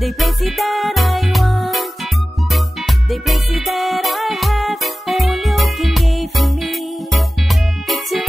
They places that I want, they places that I have. Only you can give for me. It's where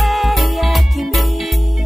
I can be.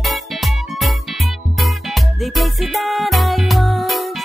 They places that I want,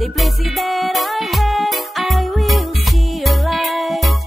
they places that I have. I will see your light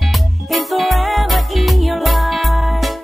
and forever in your life.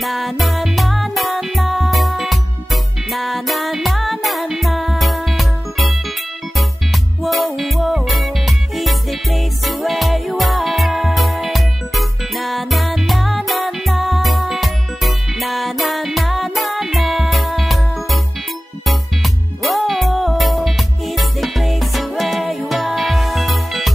Na na.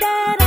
that